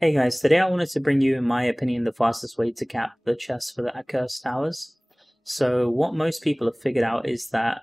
Hey guys, today I wanted to bring you, in my opinion, the fastest way to cap the chest for the Accursed Towers. So what most people have figured out is that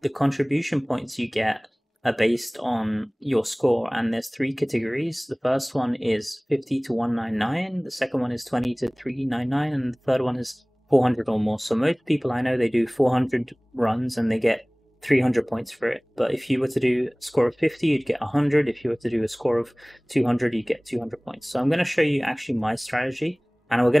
the contribution points you get are based on your score, and there's three categories. The first one is 50 to 199, the second one is 20 to 399, and the third one is 400 or more. So most people I know, they do 400 runs and they get 300 points for it. But if you were to do a score of 50, you'd get 100. If you were to do a score of 200, you get 200 points. So I'm going to show you actually my strategy. And we're going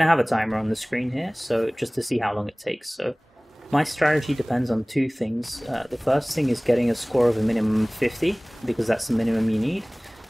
to have a timer on the screen here, so just to see how long it takes. So my strategy depends on two things. Uh, the first thing is getting a score of a minimum 50, because that's the minimum you need.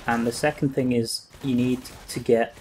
And the second thing is you need to get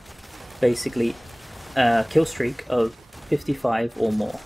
basically a kill streak of 55 or more.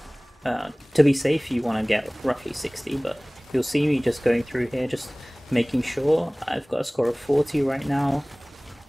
Uh, to be safe, you want to get roughly 60, but You'll see me just going through here, just making sure I've got a score of 40 right now,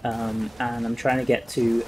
um, and I'm trying to get to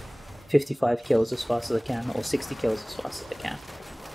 55 kills as fast as I can, or 60 kills as fast as I can.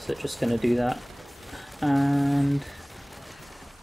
So just going to do that. And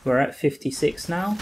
we're at 56 now.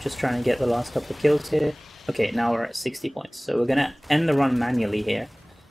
Just trying to get the last couple of kills here. Okay, now we're at 60 points. So we're going to end the run manually here.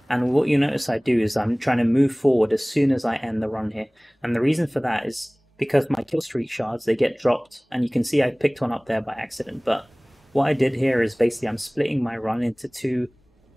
And what you notice I do is I'm trying to move forward as soon as I end the run here. And the reason for that is because my kill streak shards, they get dropped. And you can see I picked one up there by accident. But what I did here is basically I'm splitting my run into two,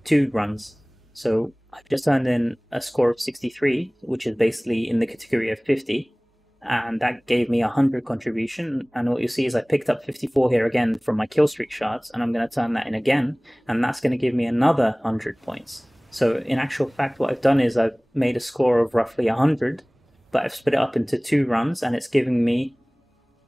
two runs. So I've just turned in a score of 63, which is basically in the category of 50. And that gave me a 100 contribution. And what you see is I picked up 54 here again from my kill streak shards. And I'm going to turn that in again. And that's going to give me another 100 points. So in actual fact, what I've done is I've made a score of roughly 100 but I've split it up into two runs and it's giving me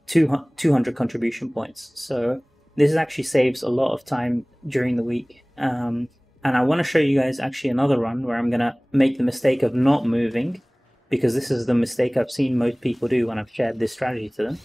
200 contribution points. So this actually saves a lot of time during the week. Um, and I want to show you guys actually another run where I'm going to make the mistake of not moving because this is the mistake I've seen most people do when I've shared this strategy to them.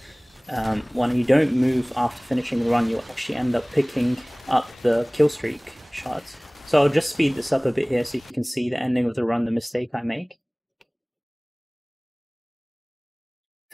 Um, when you don't move after finishing the run, you'll actually end up picking up the kill streak shards. So I'll just speed this up a bit here so you can see the ending of the run, the mistake I make.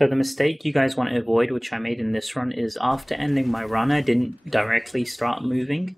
So the mistake you guys want to avoid, which I made in this run, is after ending my run, I didn't directly start moving.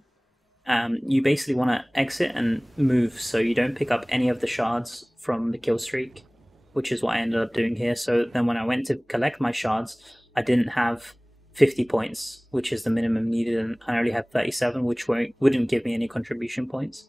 Um, you basically want to exit and move so you don't pick up any of the shards from the kill streak, which is what I ended up doing here. So then when I went to collect my shards, I didn't have 50 points, which is the minimum needed, and I only had 37, which wouldn't give me any contribution points.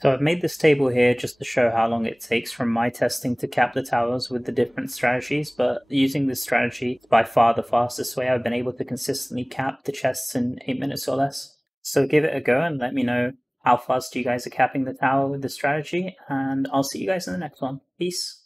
So I've made this table here just to show how long it takes from my testing to cap the towers with the different strategies, but using this strategy is by far the fastest way I've been able to consistently cap the chests in 8 minutes or less. So give it a go and let me know how fast you guys are capping the tower with the strategy, and I'll see you guys in the next one. Peace!